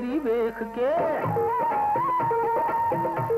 तेरी वेख के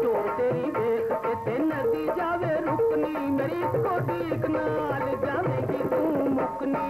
तो तेरी वेख के ते नदी जावे रुकनी मेरी को देख नाल जावेगी तू मुकनी।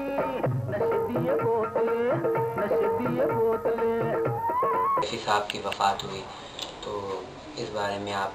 नशे दिए बोतले नशे दिए बोतले। ऋषि साहब की वफात हुई तो इस बारे में आप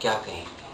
क्या कहेंगे?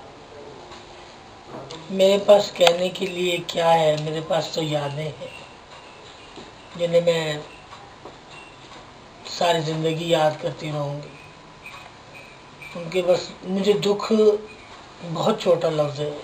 मेरे पास कहने के लिए क्या है? मेरे पास तो यादें हैं जिन्हें मैं सारी ज़िंदगी याद करती रहूँगी। उनके बस मुझे दुख बहुत छोटा लफ्ज़ है।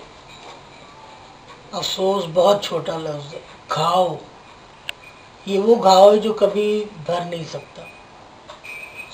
अफसोस बहुत छोटा लफ्ज़ है। घाव। ये वो घाव है जो कभी भर नहीं सकता।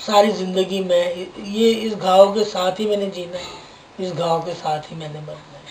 सारी ज़िंदगी में ये इस घाव के साथ ही मैंने जीना है। इस घाव के साथ ही मैंने मरना है।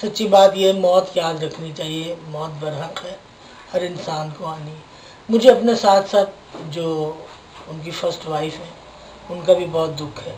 सच्ची बात ये, मौत याद रखनी चाहिए। मौत बरहक है। हर इंसान को आनी है। मुझे अपने साथ साथ जो उनकी फ़र्स्ट वाइफ है, उनका भी बहुत दुख है।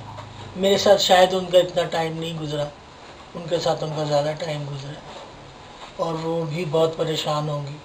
मेरे साथ शायद उनका इतना टाइम नहीं गुजरा। उनके साथ उनका ज़्यादा टाइम गुजरा और वो भी बहुत परेशान होंगी।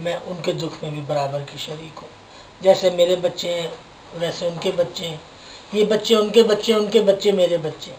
मैं उनके दुख में भी बराबर की शरीक हूँ। जैसे मेरे बच्चे हैं, वैसे उनके बच्चे हैं। ये बच्चे उनके बच्चे उनके बच्चे मेरे बच्चे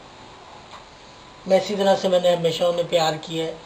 मैं इसी तरह से मैंने हमेशा उन्हें प्यार किया है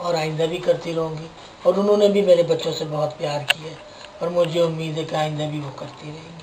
और आइंदा भी करती रहूँगी। और उन्होंने भी मेरे बच्चों से बहुत प्यार किया है। और मुझे उम्मीद है कि आइंदा भी वो करती रहेंगी।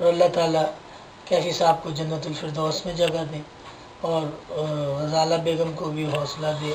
और अल्लाह ताला कैफी साहब को जन्नतफरदौस में जगह दे और रज़ाला बेगम को भी हौसला दे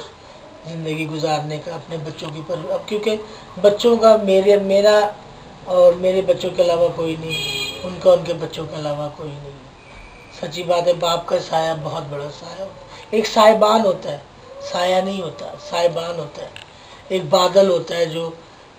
ज़िंदगी गुजारने का अपने बच्चों की पर, अब क्योंकि बच्चों का मेरे, मेरा और मेरे बच्चों के अलावा कोई नहीं, उनका उनके बच्चों के अलावा कोई नहीं। सच्ची बात है, बाप का साया बहुत बड़ा साया होता है। एक साहिबान होता है, साया नहीं होता साहिबान होता है। एक बादल होता है जो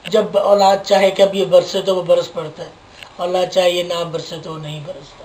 जब औलाद चाहे कि अब ये बरसे तो वो बरस पड़ता है। औलाद चाहे ये ना बरसे तो वो नहीं बरसता।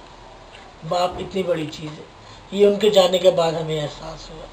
बाप इतनी बड़ी चीज़ है। ये उनके जाने के बाद हमें एहसास हुआ।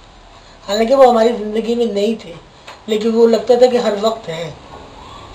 हालाँकि वो हमारी ज़िंदगी में नहीं थे, लेकिन वो लगता था कि हर वक्त हैं।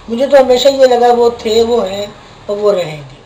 मुझे तो हमेशा ये लगा वो थे, वो हैं और वो रहेंगे।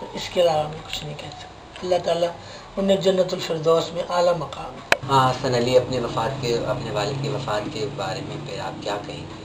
तो इसके अलावा मैं कुछ नहीं कह सकता। अल्लाह ताला उन्हें जन्नतफरदौस में आला मकाम। हाँ हसन अली अपने वफ़ात के, अपने वालिद की वफ़ात के बारे में फिर आप क्या कहेंगे?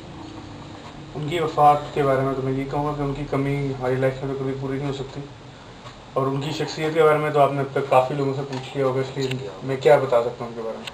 उनकी वफ़ात के बारे में तो मैं ये कहूँगा कि उनकी कमी हमारी लाइफ में तो कभी पूरी नहीं हो सकती। और उनकी शख्सियत के बारे में तो आपने अब तक काफ़ी लोगों से पूछ लिया होगा, इसलिए मैं क्या बता सकता हूँ उनके बारे में?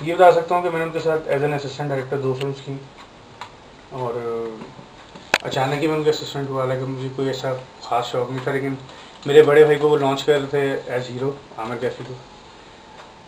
ये बता सकता हूँ कि मैंने उनके साथ एज एन असिस्टेंट डायरेक्टर दो फ़िल्म की। और अचानक ही मैं उनके असिस्टेंट हुआ, हालाँकि मुझे कोई ऐसा ख़ास शौक नहीं था, लेकिन मेरे बड़े भाई को वो लॉन्च कर रहे थे एज हीरो आमिर कैफी को।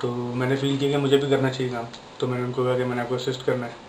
तो मैंने फील किया कि मुझे भी करना चाहिए काम। तो मैंने उनको कहा कि मैंने आपको असिस्ट करना है।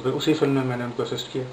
तो फिर उसी फ़िल्म में मैंने उनको असिस्ट किया।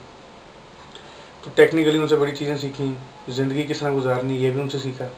तो टेक्निकली उनसे बड़ी चीज़ें सीखी ज़िंदगी किस तरह गुजारनी ये भी उनसे सीखा।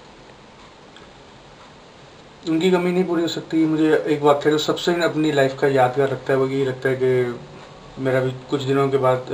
उनकी कमी नहीं पूरी हो सकती। मुझे एक वाक्य जो सबसे अपनी लाइफ का यादगार लगता है वो यही लगता है कि मेरा भी कुछ दिनों के बाद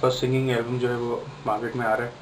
फ़र्स्ट सिंगिंग एल्बम जो है वो मार्केट में आ रहा है।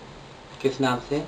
किस नाम से?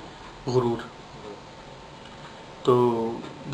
गुरूर। तो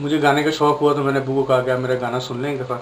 मुझे गाने का शौक़ हुआ तो मैंने अबू को कहा कि मेरा गाना सुन लें एक दफ़ा?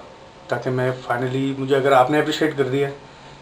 ताकि मैं फाइनली मुझे अगर आपने अप्रिशिएट कर दिया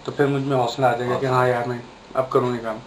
तो फिर मुझमें हौसला आ जाएगा कि हाँ यार मैं अब करूँ ये काम।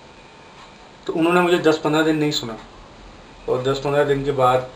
तो उन्होंने मुझे दस पंद्रह दिन नहीं सुना। और दस पंद्रह दिन के बाद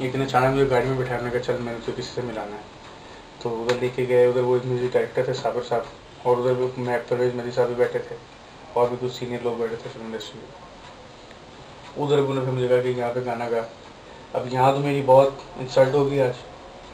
एक दिन अचानक मुझे गाड़ी में बैठाने का चल, मैंने तो किसी से मिलाना है। तो उधर लेके गए, उधर वो एक म्यूज़िक डायरेक्टर थे साबिर साहब, और उधर भी मैं परवेज मदी साहब भी बैठे थे, और भी कुछ सीनियर लोग बैठे थे फ़िल्म इंडस्ट्री में। उधर भी उन्होंने फिर मुझे कहा कि यहाँ पे गाना गा। अब यहाँ तो मेरी बहुत इंसल्ट होगी आज।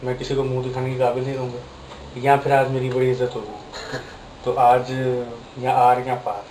मैं किसी को मुँह दिखाने के काबिल नहीं रहूँगा। यहाँ फिर आज मेरी बड़ी इज़्ज़त होगी। तो आज यहाँ आर या पार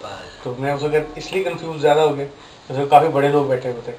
तो मैं उस वक्त इसलिए कंफ्यूज ज़्यादा हो गया तो काफ़ी बड़े लोग बैठे हुए थे।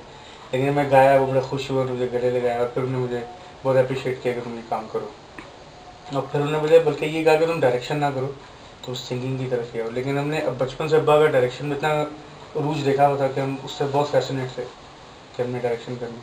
लेकिन मैं गाया, वो बड़े खुश हुए मुझे गले लगाया और फिर उन्होंने मुझे बहुत अप्रिशिएट किया कि तुम ये काम करो। और फिर उन्होंने मुझे, बल्कि ये कहा कि तुम डायरेक्शन ना करो तो सिंगिंग की तरफ़ किया। लेकिन हमने बचपन से अब्बा का डायरेक्शन में इतना रूज देखा हुआ था कि हम उससे बहुत फैसिनेट थे कि हमने डायरेक्शन करनी।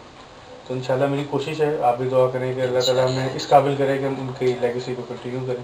तो इंशाल्लाह मेरी कोशिश है, आप भी दुआ करें कि अल्लाह ताला हमें इस काबिल करें कि हम उनकी लेगेसी को कंटिन्यू करें।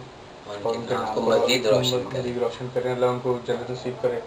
और उनके नाम को मज़ीद रोशन करें। अल्लाह उनको जन्नत नसीब करे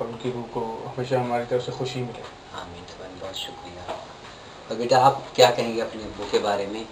और उनकी रूह को हमेशा हमारी तरफ़ से खुशी मिले। आमीन तुम्हारा बहुत शुक्रिया। और बेटा आप क्या कहेंगे अपने अबू के बारे में?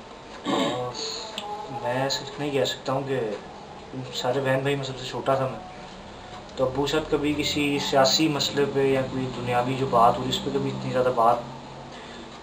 मैं सिर्फ़ नहीं कह सकता हूँ कि सारे बहन भाई में सबसे छोटा था मैं। तो अबू साथ कभी किसी सियासी मसले पे या कोई दुनियावी जो बात हुई उस पर कभी इतनी ज़्यादा बात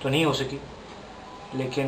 तो नहीं हो सकी। लेकिन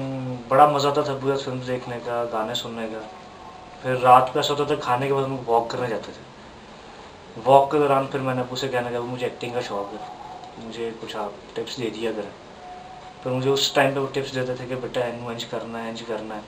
बड़ा मज़ा आता था अबू साथ फ़िल्म देखने का गाने सुनने का। फिर रात में होता था, खाने के बाद हम वॉक करने जाते थे। वॉक के दौरान फिर मैंने अबू से कहने लगा मुझे एक्टिंग का शौक है। मुझे कुछ आप टिप्स दे दिया करें। फिर मुझे उस टाइम पे वो टिप्स देते थे कि, बेटा इन इंज करना है इंज करना है।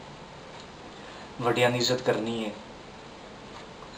वडिया की इज़्ज़त करनी है।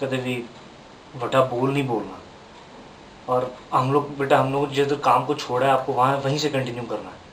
कभी भी वटा बोल नहीं बोलना। और हम लोग, बेटा, हम लोग जिधर काम को छोड़ा है, आपको वहाँ, वहीं से कंटिन्यू करना है।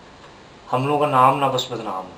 हम लोगों का नाम ना बस बदनाम हो।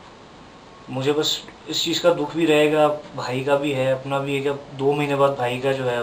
मुझे बस इस चीज़ का दुख भी रहेगा, भाई का भी है, अपना भी है कि दो महीने बाद भाई का जो है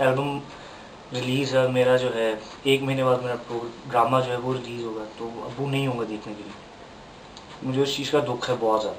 एल्बम रिलीज़ है, मेरा जो है, एक महीने बाद मेरा ड्रामा जो है वो रिलीज़ होगा तो अबू नहीं होगा देखने के लिए। मुझे उस चीज़ का दुख है बहुत ज़्यादा।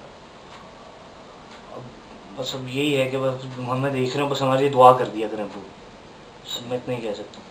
अब बस अब यही है कि बस हमें देख रहे हो, बस हमारी दुआ कर दिया करें अबू मैं इतना ही कह सकता हूँ।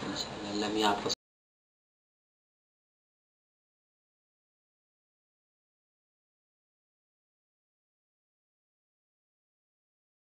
भी आपको